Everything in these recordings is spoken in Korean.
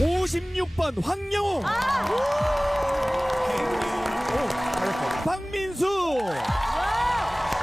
56번 황영호 박민수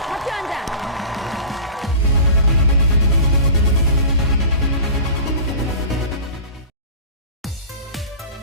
같이 앉아.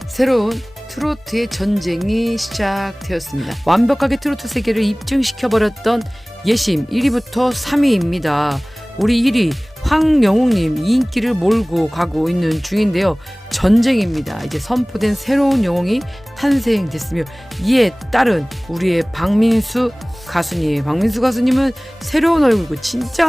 새로운 트로트의 전쟁이 시작되었습니다. 완벽하게 트로트 세계를 입증시켜버렸던 예심 1위부터 3위입니다. 우리 1위 황영웅님 인기를 몰고 가고 있는 중인데요. 전쟁입니다. 이제 선포된 새로운 영웅이 탄생됐으며 이에 따른 우리의 박민수 가수님. 박민수 가수님은 새로운 얼굴 진짜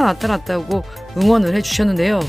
나타났다고 응원을 해주셨는데요.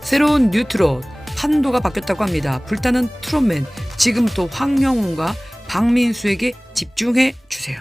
새로운 뉴트롯 판도가 바뀌었다고 합니다. 불타는 트롯맨 지금부터 황영웅과 박민수에게 집중해 주세요.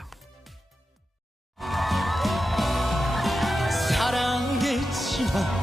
사랑했지만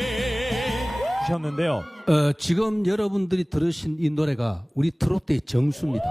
홀리네 주셨는데요 어, 지금 여러분들이 들으신 이 노래가 우리 트로트의 정수입니다.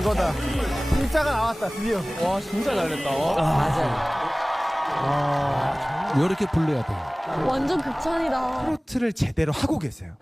이거다. 진짜가 나왔다, 드디어. 와 진짜 잘했다 이렇게 불러야 돼요. 완전 극찬이다. 트로트를 제대로 하고 계세요.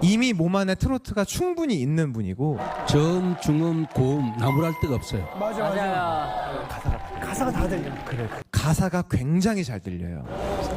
이미 몸 안에 트로트가 충분히 있는 분이고 점, 중음, 고음 나무랄 데가 없어요. 맞아 맞아. 가사가 가사가 다 들려 그래 가사가 굉장히 잘 들려요.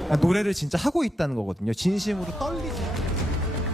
아, 노래를 진짜 하고 있다는 거거든요. 진심으로 떨리지.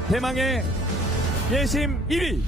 대망의 예심 1위.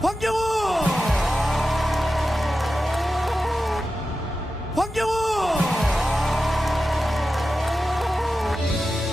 황경호 황경호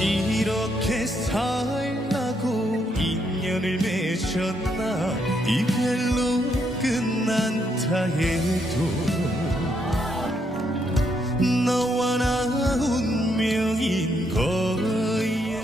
이렇게 살라고 인연을 맺었나? 이별로 끝난다 해도 너와 나 운명인 거야.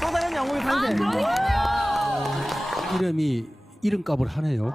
쏟아낸 영웅의 탄생 이름이 이름값을 하네요.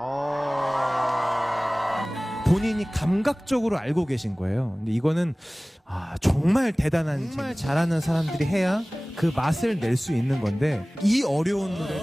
본인이 감각적으로 알고 계신 거예요 근데 이거는 아, 정말 대단한 정말 잘하는 사람들이 해야 그 맛을 낼 수 있는 건데 이 어려운 노래를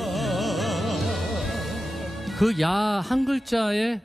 그 야 한 글자에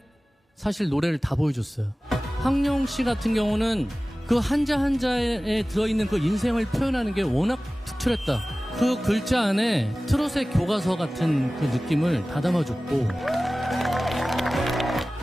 사실 노래를 다 보여줬어요. 황영 씨 같은 경우는 그 한자 한자에 들어있는 그 인생을 표현하는 게 워낙 특출했다. 그 글자 안에 트롯의 교과서 같은 그 느낌을 다 담아줬고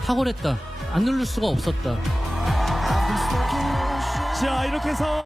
탁월했다. 안 누를 수가 없었다. 자 이렇게 해서